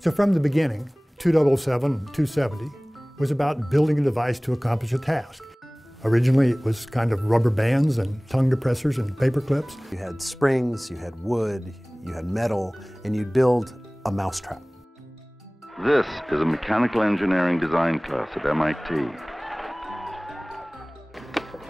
So from the beginning, 2007 and 270 was about building a device to accomplish a task. Originally, it was kind of rubber bands and tongue depressors and paper clips. You had springs, you had wood, you had metal, and you'd build a mousetrap. This is a mechanical engineering design class at MIT.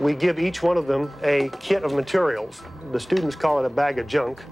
We give each one of them a kit of materials. The students call it a bag of junk,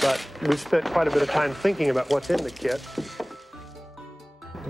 but we've spent quite a bit of time thinking about what's in the kit.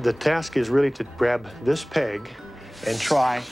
The task is really to grab this peg and try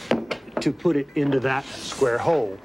to put it into that square hole.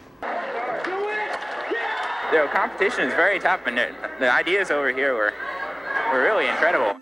The competition is very tough, and the ideas over here were, were really incredible.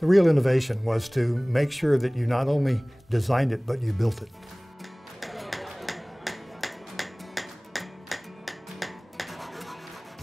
The real innovation was to make sure that you not only designed it, but you built it.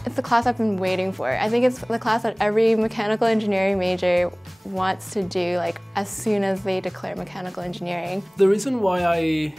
It's the class I've been waiting for. I think it's the class that every mechanical engineering major wants to do like as soon as they declare mechanical engineering. The reason why I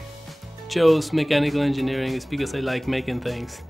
chose mechanical engineering is because I like making things.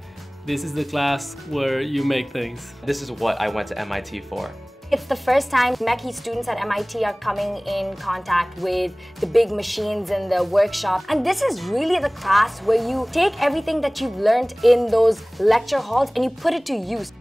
This is the class where you make things. This is what I went to MIT for. It's the first time MechE students at MIT are coming in contact with the big machines in the workshop. And this is really the class where you take everything that you've learned in those lecture halls and you put it to use.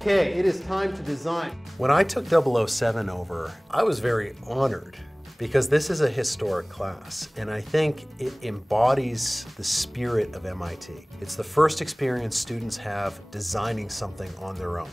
Okay, it is time to design. When I took 007 over, I was very honored because this is a historic class and I think it embodies the spirit of MIT. It's the first experience students have designing something on their own.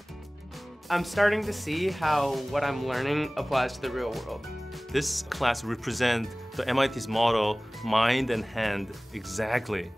I'm starting to see how what I'm learning applies to the real world. This class represents the MIT's motto, mind and hand, exactly.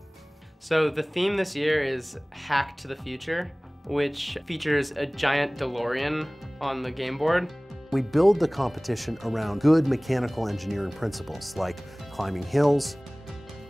So the theme this year is Hack to the Future, which features a giant DeLorean on the game board. We build the competition around good mechanical engineering principles like climbing hills,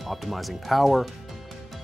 optimizing power,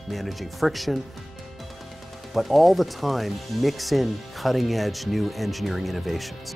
managing friction, but all the time mix in cutting edge new engineering innovations.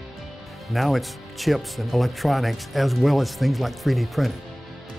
Now it's chips and electronics as well as things like 3D printing.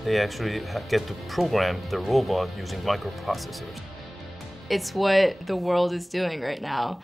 They actually get to program the robot using microprocessors. It's what the world is doing right now.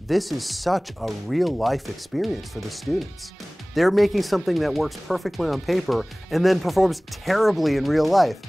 This is such a real life experience for the students. They're making something that works perfectly on paper and then performs terribly in real life.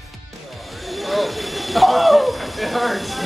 Oh, it hurts.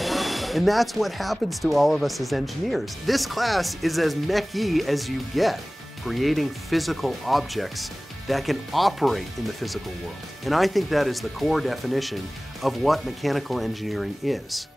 And that's what happens to all of us as engineers. This class is as mechy as you get, creating physical objects that can operate in the physical world. And I think that is the core definition of what mechanical engineering is.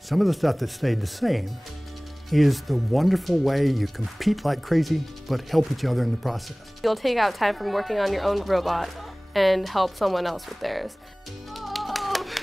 Some of the stuff that stayed the same is the wonderful way you compete like crazy, but help each other in the process. You'll take out time from working on your own robot and help someone else with theirs.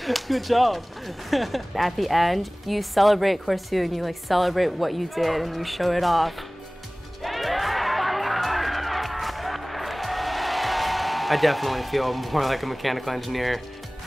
Good job. At the end, you celebrate course two and you like celebrate what you did and you show it off. I definitely feel more like a mechanical engineer.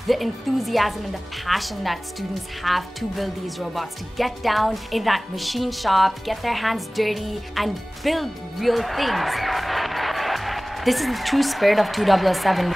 The enthusiasm and the passion that students have to build these robots, to get down in that machine shop, get their hands dirty, and build real things. This is the true spirit of 2007.